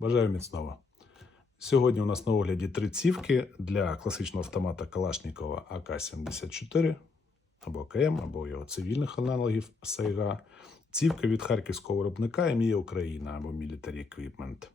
Бажаю міцного. Сьогодні у нас на огляді три цівки для класичного автомата Калашникова АК-74 або КМ, або його цивільних аналогів Сайга. Цівка від харківського виробника МІЯ Україна або Military Equipment.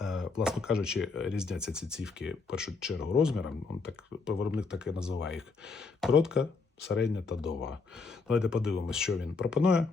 Е, Власне кажучи, різняться ці цівки в першу чергу розміром. Он так, виробник так і називає їх: коротка, середня та довга. Давайте подивимось, що він пропонує,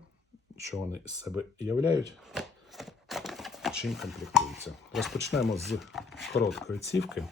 що вони з себе являють, чим комплектуються. Розпочнемо з короткої цівки.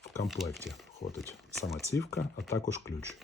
В комплекті входить сама цівка, а також ключ.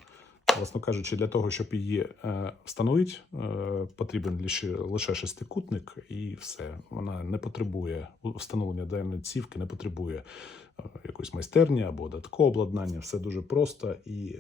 Власно кажучи, для того, щоб її е, встановити, е, потрібен лише, лише шестикутник і все. Вона не потребує встановлення даної цівки, не потребує е, якоїсь майстерні або додаткового обладнання. Все дуже просто і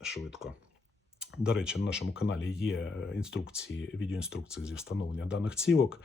швидко. До речі, на нашому каналі є е, інструкції, відеоінструкції зі встановлення даних цівок.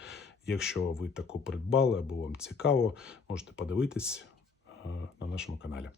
Якщо ви таку придбали або вам цікаво, можете подивитись е, на нашому каналі.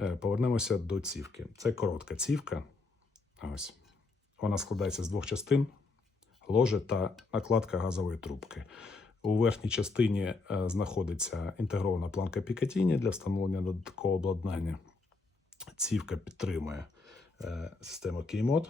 Е, Повернемося до цівки. Це коротка цівка. Ось. Вона складається з двох частин: ложе та накладка газової трубки. У верхній частині знаходиться інтегрована планка Пікатіні для встановлення додаткового обладнання. Цівка підтримує систему Keymod,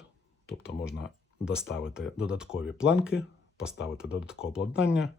тобто можна доставити додаткові планки, поставити додаткове обладнання,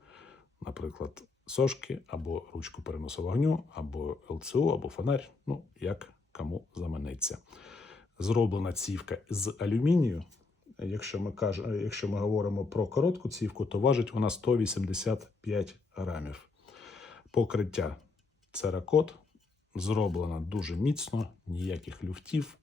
наприклад, сошки або ручку переносу вогню, або ЛЦУ, або фонарь, ну як кому заманеться. Зроблена цівка з алюмінію. Якщо ми каж... якщо ми говоримо про коротку цівку, то важить вона 185 грамів. Покриття церакот зроблена дуже міцно, ніяких люфтів,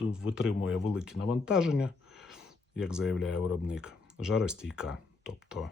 витримує великі навантаження, як заявляє виробник, жаростійка, тобто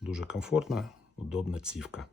дуже комфортна, удобна цівка.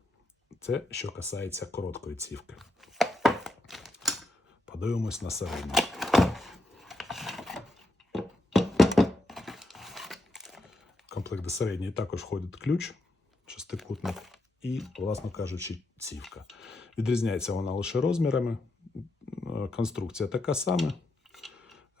Це що касається короткої цівки. Подивимось на середню. Комплект до середньої також входить ключ, шестикутник і, власно кажучи, цівка. Відрізняється вона лише розмірами. Е, Конструкція така сама.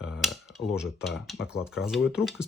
Е, Ложе та накладка газової трубки з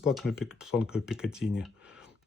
планкою, Пікатіні.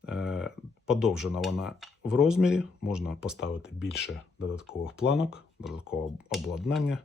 Е, Подовжена вона в розмірі. Можна поставити більше додаткових планок, додаткового обладнання.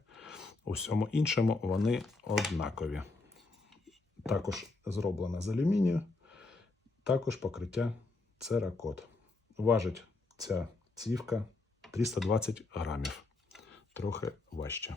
У всьому іншому вони однакові. Також зроблена з алюмінію, також покриття церакот. Важить ця цівка 320 грамів. Трохи важче.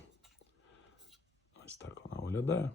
Ось так вона виглядає.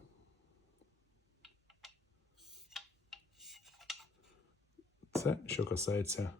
Це що касається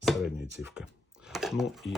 середньої цівки. Ну і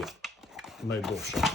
найдовша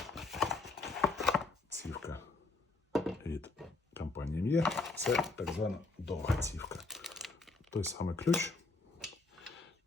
цівка від компанії М'Є це так звана довга цівка. Той самий ключ.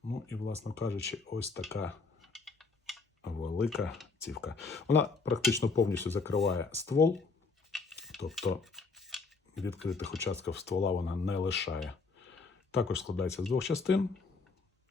Ну і, власно кажучи, ось така велика цівка. Вона практично повністю закриває ствол, тобто відкритих участків ствола вона не лишає. Також складається з двох частин.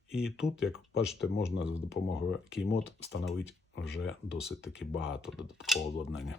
І тут, як бачите, можна за допомогою кеймод встановити вже досить таки багато додаткового обладнання.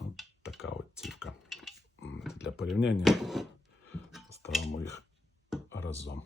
От така от цівка. Для порівняння ставимо їх разом.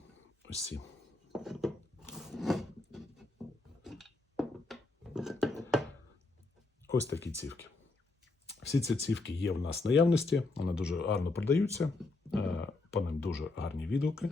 Усі. Ось такі цівки. Всі ці цівки є в нас в наявності, вони дуже гарно продаються, е, по ним дуже гарні відгуки.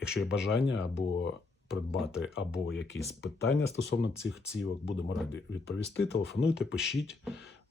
Якщо є бажання або придбати, або якісь питання стосовно цих цівок, будемо раді відповісти. Телефонуйте, пишіть,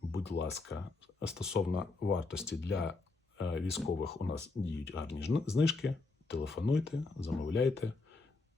будь ласка, стосовно вартості для е, військових у нас діють гарні знижки. Телефонуйте, замовляйте,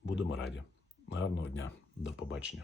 будемо раді. Гарного дня, до побачення.